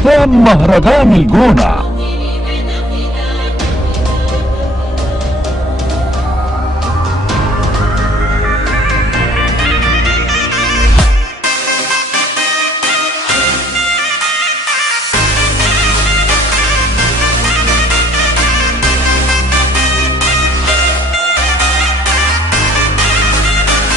ختام مهرجان الجونة.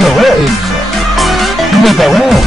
جوائز ندوات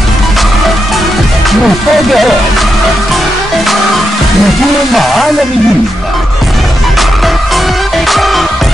مفاجآت. نجوم عالميين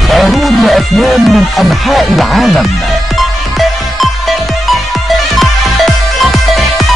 عروض لأفلام من أنحاء العالم.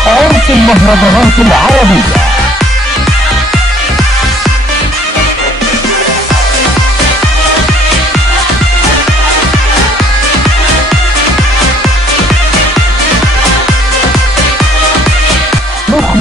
عرس المهرجانات العربية.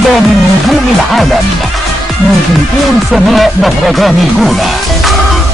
نخبة من نجوم العالم. يضيئون سماء مهرجان الجونة.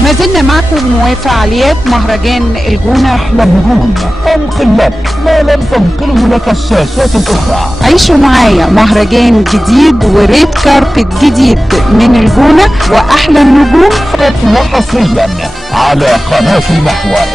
ما زلنا معكم وفعاليات مهرجان الجونة. أحلى النجوم. أنقل لك ما لم تنقله لك الشاشات الأخرى. عيشوا معايا مهرجان جديد وريد كاربت جديد من الجونة وأحلى النجوم. فقط وحصريا على قناة المحور.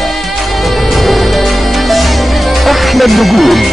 أحلى النجوم.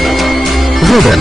غدا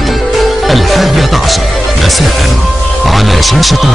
الحادية عشر. 二十多